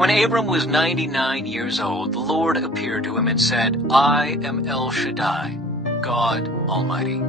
When Abram was 99 years old, the Lord appeared to him and said, I am El Shaddai, God Almighty.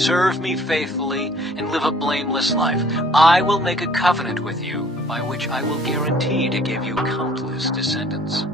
Serve me faithfully and live a blameless life. I will make a covenant with you by which I will guarantee to give you countless descendants.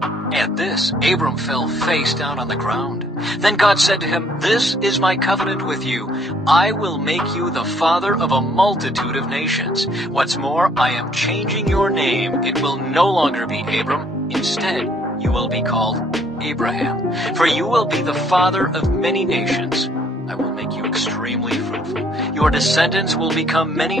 At this, Abram fell face down on the ground. Then God said to him, This is my covenant with you. I will make you the father of a multitude of nations. What's more, I am changing your name. It will no longer be Abram. Instead, you will be called Abraham. For you will be the father of many nations. I will make you extremely fruitful. Your descendants will become many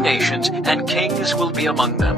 nations, and kings will be among them.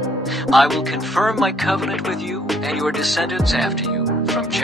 I will confirm my covenant with you and your descendants after you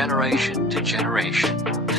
generation to generation.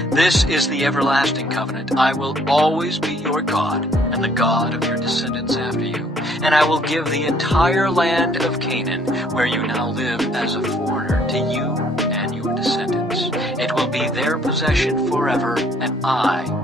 This is the everlasting covenant. I will always be your God and the God of your descendants after you. And I will give the entire land of Canaan, where you now live as a foreigner, to you and your descendants. It will be their possession forever, and I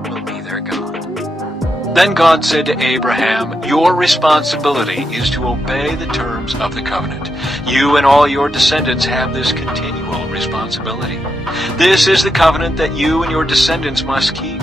Then God said to Abraham, Your responsibility is to obey the terms of the covenant. You and all your descendants have this continual responsibility. This is the covenant that you and your descendants must keep.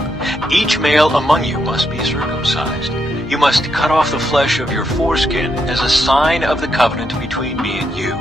Each male among you must be circumcised. You must cut off the flesh of your foreskin as a sign of the covenant between me and you.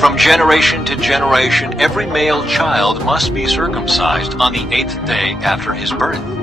From generation to generation, every male child must be circumcised on the eighth day after his birth.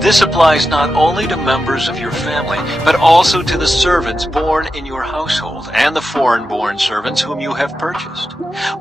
This applies not only to members of your family, but also to the servants born in your household and the foreign-born servants whom you have purchased.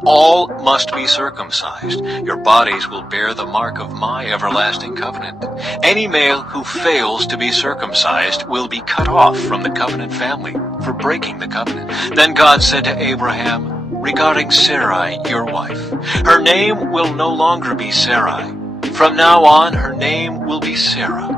All must be circumcised. Your bodies will bear the mark of my everlasting covenant. Any male who fails to be circumcised will be cut off from the covenant family for breaking the covenant. Then God said to Abraham, regarding Sarai, your wife, her name will no longer be Sarai. From now on, her name will be Sarah,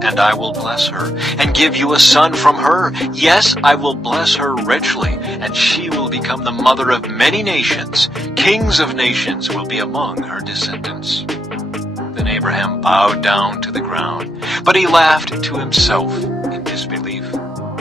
and I will bless her, and give you a son from her. Yes, I will bless her richly, and she will become the mother of many nations. Kings of nations will be among her descendants. Then Abraham bowed down to the ground, but he laughed to himself in disbelief.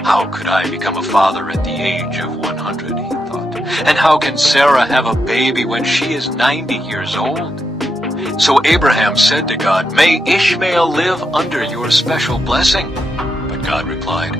How could I become a father at the age of 100, he thought. And how can Sarah have a baby when she is 90 years old? So Abraham said to God, May Ishmael live under your special blessing. But God replied,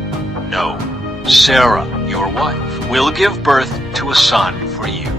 No, Sarah, your wife, will give birth to a son for you.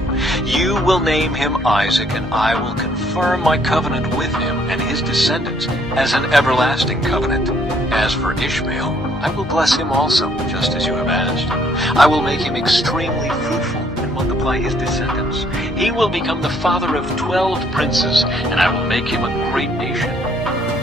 You will name him Isaac, and I will confirm my covenant with him and his descendants as an everlasting covenant. As for Ishmael, I will bless him also, just as you have asked. I will make him extremely fruitful multiply his descendants. He will become the father of twelve princes, and I will make him a great nation.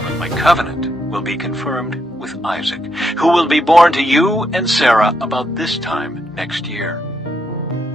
But my covenant will be confirmed with Isaac, who will be born to you and Sarah about this time next year.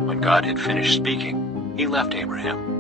When God had finished speaking, he left Abraham.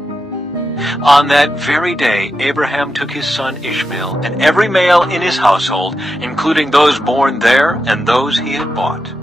On that very day, Abraham took his son Ishmael and every male in his household, including those born there and those he had bought.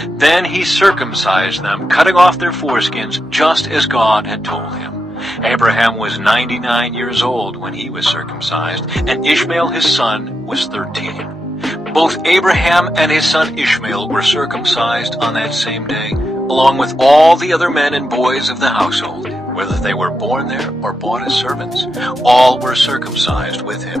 Then he circumcised them, cutting off their foreskins, just as God had told him. Abraham was 99 years old when he was circumcised, and Ishmael his son was 13. Both Abraham and his son Ishmael were circumcised on that same day, along with all the other men and boys of the household whether they were born there or bought as servants. All were circumcised with him.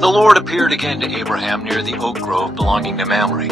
The Lord appeared again to Abraham near the oak grove belonging to Mamre.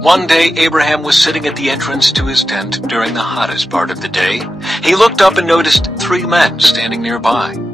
One day Abraham was sitting at the entrance to his tent during the hottest part of the day. He looked up and noticed three men standing nearby.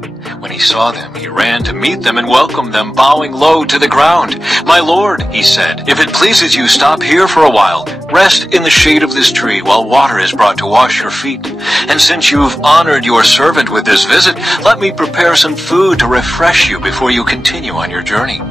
When he saw them, he ran to meet them and welcomed them, bowing low to the ground. My lord, he said, if it pleases you, stop here for a while. Rest in the shade of this tree while water is brought to wash your feet. And since you've honored your servant with this visit, let me prepare some food to refresh you before you continue on your journey.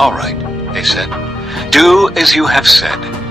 All right, they said. Do as you have said.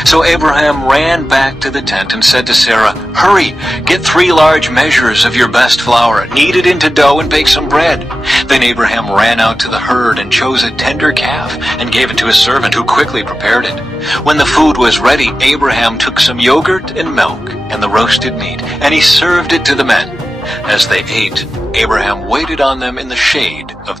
So Abraham ran back to the tent and said to Sarah, Hurry, get three large measures of your best flour, knead it into dough, and bake some bread. Then Abraham ran out to the herd and chose a tender calf and gave it to his servant, who quickly prepared it. When the food was ready, Abraham took some yogurt and milk and the roasted meat, and he served it to the men. As they ate, Abraham waited on them in the shade of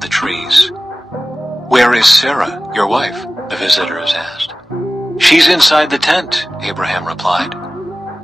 the trees. Where is Sarah, your wife? The visitors asked. She's inside the tent, Abraham replied.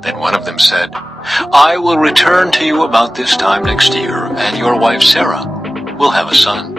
Then one of them said, I will return to you about this time next year, and your wife Sarah will have a son.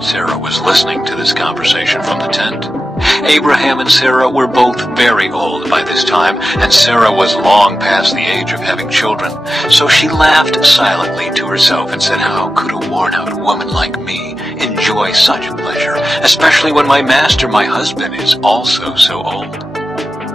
Sarah was listening to this conversation from the tent. Abraham and Sarah were both very old by this time, and Sarah was long past the age of having children. So she laughed silently to herself and said, How could a worn-out woman like me enjoy such pleasure, especially when my master, my husband, is also so old?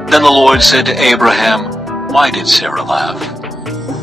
Then the Lord said to Abraham, Why did Sarah laugh?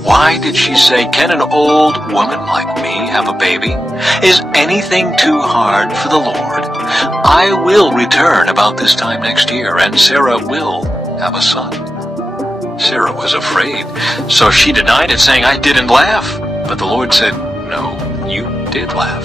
Why did she say, Can an old woman like me have a baby? Is anything too hard for the Lord? I will return about this time next year, and Sarah will have a son. Sarah was afraid, so she denied it, saying, I didn't laugh. But the Lord said, No, you did laugh.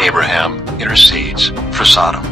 Abraham intercedes for Sodom.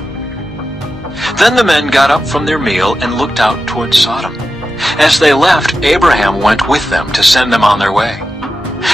Then the men got up from their meal and looked out toward Sodom. As they left, Abraham went with them to send them on their way.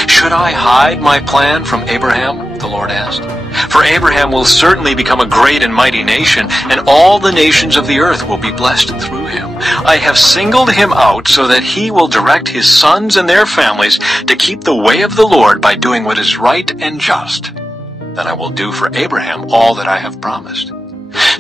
Should I hide my plan from Abraham? The Lord asked. For Abraham will certainly become a great and mighty nation, and all the nations of the earth will be blessed through him. I have singled him out so that he will direct his sons and their families to keep the way of the Lord by doing what is right and just. Then I will do for Abraham all that I have promised.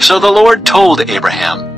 So the Lord told Abraham,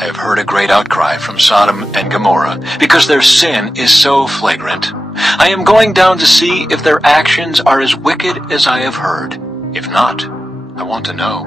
I have heard a great outcry from Sodom and Gomorrah, because their sin is so flagrant. I am going down to see if their actions are as wicked as I have heard. If not, I want to know.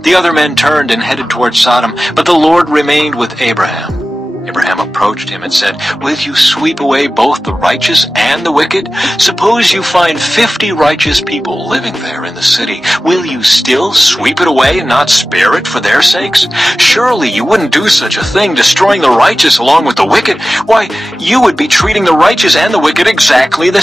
The other men turned and headed toward Sodom, but the Lord remained with Abraham. Abraham approached him and said, Will you sweep away both the righteous and the wicked? Suppose you find fifty righteous people living there in the city. Will you still sweep it away and not spare it for their sakes? Surely you wouldn't do such a thing, destroying the righteous along with the wicked. Why, you would be treating the righteous and the wicked exactly the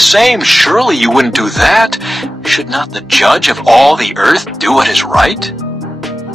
same. Surely you wouldn't do that. Should not the judge of all the earth do what is right?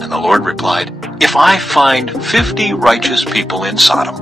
And the Lord replied, If I find fifty righteous people in Sodom,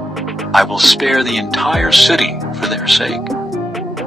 I will spare the entire city for their sake.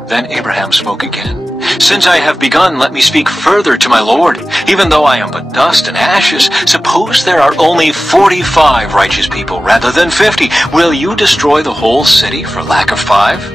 Then Abraham spoke again. Since I have begun, let me speak further to my Lord. Even though I am but dust and ashes, suppose there are only forty-five righteous people rather than fifty. Will you destroy the whole city for lack of five?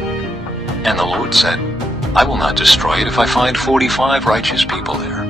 And the Lord said, I will not destroy it if I find forty-five righteous people there.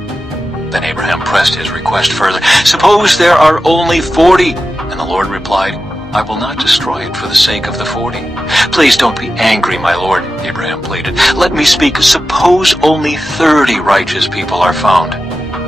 Then Abraham pressed his request further. Suppose there are only forty. And the Lord replied, I will not destroy it for the sake of the forty. Please don't be angry, my Lord, Abraham pleaded. Let me speak. Suppose only thirty righteous people are found.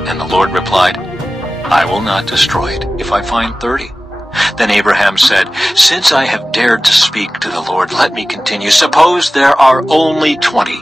And the Lord replied, I will not destroy it if I find thirty. Then Abraham said, Since I have dared to speak to the Lord, let me continue. Suppose there are only twenty.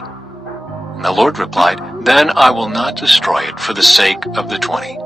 And the Lord replied, Then I will not destroy it for the sake of the twenty.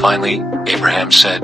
Finally, Abraham said,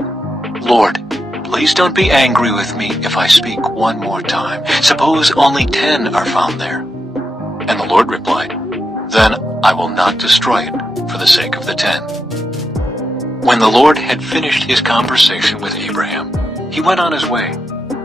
Lord, please don't be angry with me if I speak one more time. Suppose only ten are found there. And the Lord replied, Then I will not destroy it for the sake of the ten. When the Lord had finished his conversation with Abraham, he went on his way,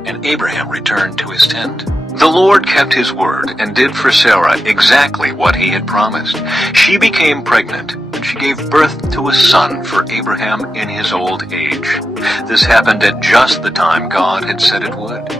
and Abraham returned to his tent. The Lord kept his word and did for Sarah exactly what he had promised. She became pregnant, and she gave birth to a son for Abraham in his old age. This happened at just the time God had said it would.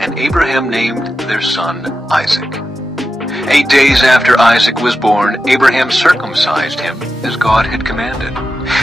And Abraham named their son Isaac. Eight days after Isaac was born, Abraham circumcised him as God had commanded.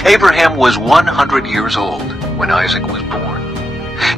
Abraham was 100 years old when Isaac was born.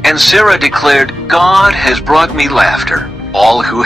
And Sarah declared, God has brought me laughter.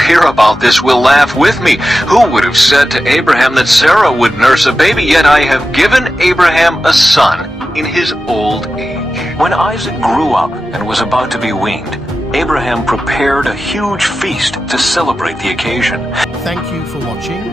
Hear about this will laugh with me. Who would have said to Abraham that Sarah would nurse a baby? Yet I have given Abraham a son in his old age. When Isaac grew up and was about to be weaned, Abraham prepared a huge feast to celebrate the occasion. Thank you for watching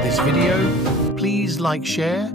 this video. Please like, share,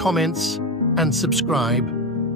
comments, and subscribe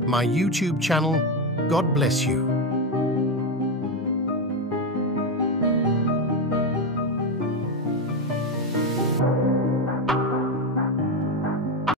my YouTube channel. God bless you.